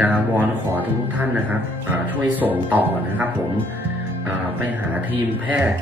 จะวอนขอทุกท่านนะครับช่วยส่งต่อนะครับผมไปหาทีมแพทย์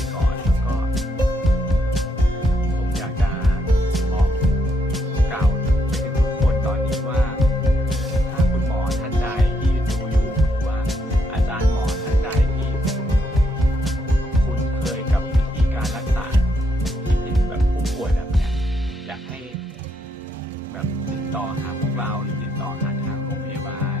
แบบติดต่อหาพวกเราหรือติดต่อหาทางโรงพยาบาล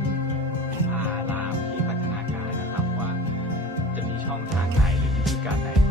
พารามที่พัฒนาการนะครับว่าจะมีช่องทางไหนหรือวิธีการไหน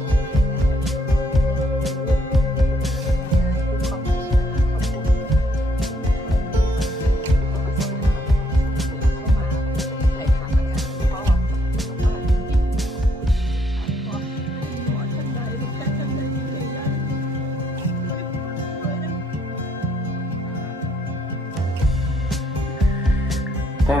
ก็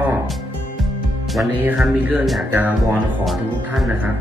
วันนี้ครับมีเรื่องอยากจะวอนขอทุกท่านนะครับ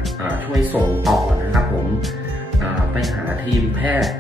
ช่วยส่งต่อนะครับ ผมไปหาทีมแพทย์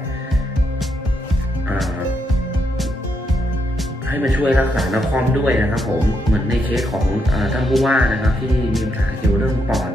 ให้มาช่วยรักษานครด้วยนะครับ ผมเหมือนในเคสของอท่านผู้ว่านะครับ ที่มีปัญหาเกี่ยวเรื่องปอด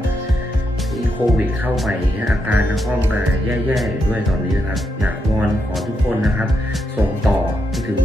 ที่โควิดเข้าไปอาการนครก็แย่ๆอยู่ด้วยตอนนี้นะครับ อยากวอนขอทุกคนนะครับ ส่งต่อไปถึง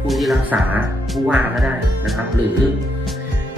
ผู้ที่รักษา ผู้ว่าก็ได้นะครับ หรือ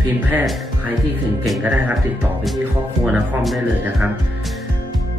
ทีมแพทย์ใครที่เก่งๆก็ได้ครับ ติดต่อไปที่ครอบครัวนครได้เลยนะครับ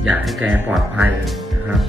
อยากให้แกปลอดภัยนะครับ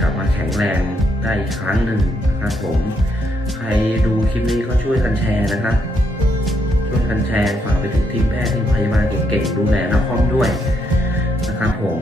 กลับมาแข็งแรงได้อีกครั้งหนึ่งนะครับผมใครดูคลิปนี้ก็ช่วยกันแชร์นะครับช่วยกันแชร์ฝากไปถึงทีมแพทย์ทีมพยาบาลเก่งๆดูแลนครด้วยนะครับ ผม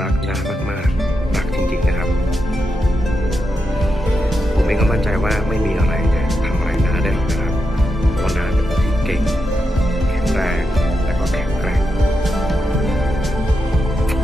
รักน้ามากๆ รักจริงๆนะครับ ผมเองก็มั่นใจว่าไม่มีอะไรจะทำอะไรน้าได้หรอกนะครับเพราะน้าเป็นคนที่เก่ง แข็งแรงและก็แข็งแกร่ง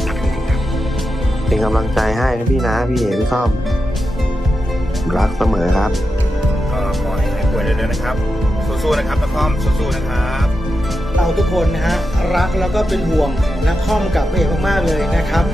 รักจริงๆครับเป็นกำลังใจให้นะพี่นะพี่เอกพี่ส้อมรักเสมอครับ ก็ขอให้หายป่วยเร็วๆนะครับ สู้ๆนะครับนครสู้ๆนะครับ เราทุกคนนะฮะรักแล้วก็เป็นห่วงนักคอมกับพระเอกมากๆเลยนะครับ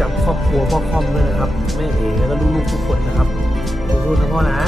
กับครอบครัวพ่อคอมด้วยนะครับแม่เอ๋แล้วก็ลูกๆทุกคนนะครับสู้ๆนะพ่อนะ